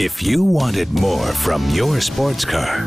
If you wanted more from your sports car,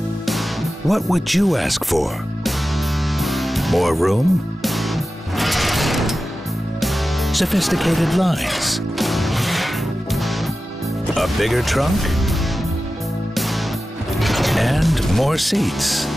what would you ask for? More room? Sophisticated lines? A bigger trunk? And more seats?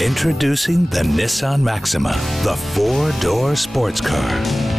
Introducing the Nissan Maxima, the four-door sports car.